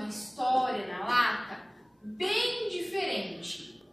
uma história na lata bem diferente.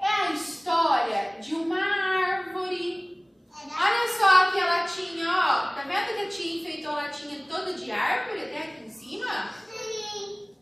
É a história de uma árvore. Olha só que ela tinha, ó. Tá vendo que a tia enfeitou a latinha toda de árvore até aqui em cima?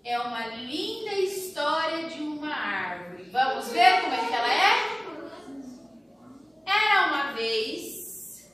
É uma linda história de uma árvore. Vamos ver como é que ela é? Era uma vez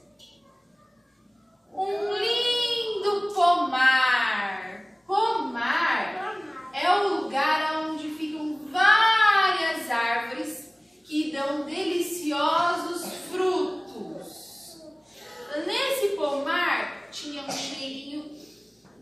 um lindo pomar. Pomar é o lugar onde ficam várias árvores que dão deliciosos frutos. Nesse pomar tinha um cheirinho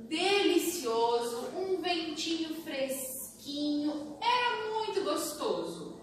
delicioso, um ventinho fresquinho, era muito gostoso.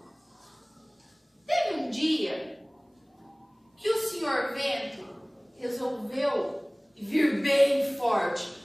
Teve um dia que o senhor vento resolveu vir bem forte.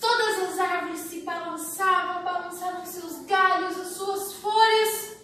Todas as árvores se balançavam, balançavam seus galhos, as suas folhas.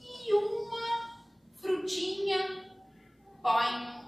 E uma frutinha, põe,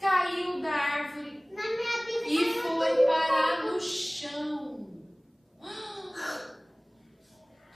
caiu da árvore Na minha vida. e foi parar no chão.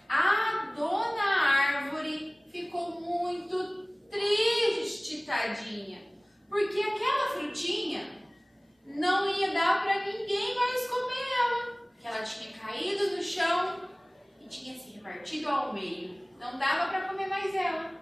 A dona árvore ficou muito triste, tadinha, porque aquela frutinha não ia dar para ninguém mais comer ela, que ela tinha caído no chão e tinha se repartido ao meio. Não dava para comer mais ela.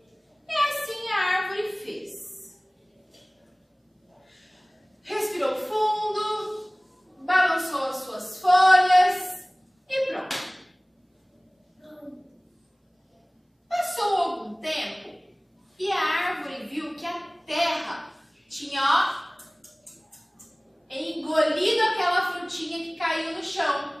So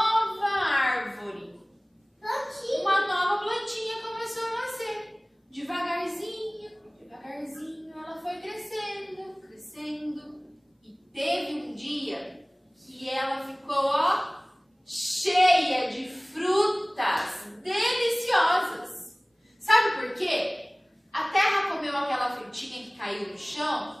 chão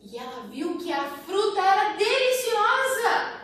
e ela viu que a fruta era deliciosa.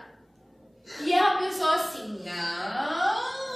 E ela pensou assim: não,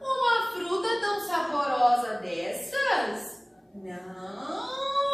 uma fruta tão saborosa dessas? Não,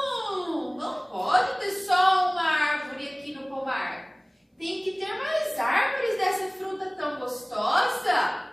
não pode ter só uma árvore aqui no pomar. Tem que ter mais árvores dessa fruta tão gostosa.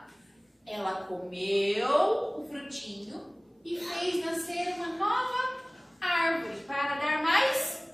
Ela comeu o frutinho e fez nascer uma nova árvore para dar mais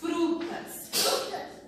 frutas.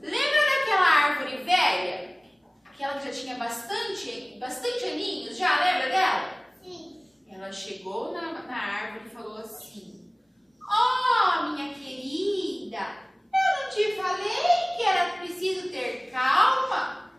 Lembra daquela árvore velha? Aquela que já tinha bastante, bastante aninhos, já lembra dela? Sim. Ela chegou na, na árvore e falou assim: Oh, minha querida, eu não te falei que era preciso ter calma?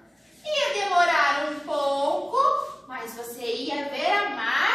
Ia demorar um pouco, mas você ia ver a mágica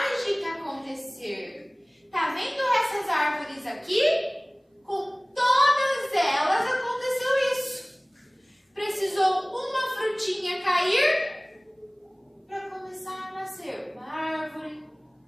acontecer. Tá vendo essas árvores aqui? Com todas elas aconteceu isso. Precisou uma frutinha cair para começar a nascer uma árvore,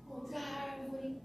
outra árvore,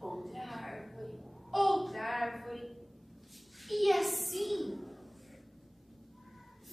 outra árvore, outra árvore. E assim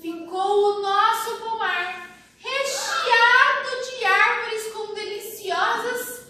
ficou o nosso pomar recheado de árvores com deliciosas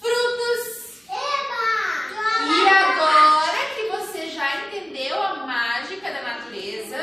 frutas. Eba! E agora que você já entendeu a mágica da natureza,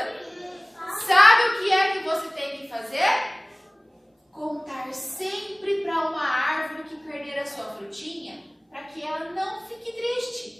sabe o que é que você tem que fazer? Contar sempre para uma árvore que perder a sua frutinha, para que ela não fique triste.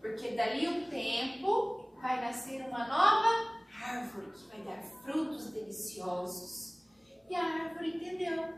Porque dali um tempo vai nascer uma nova árvore que vai dar frutos deliciosos. E a árvore entendeu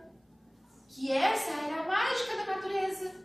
que essa era a mágica da natureza.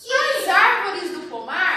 As árvores do pomar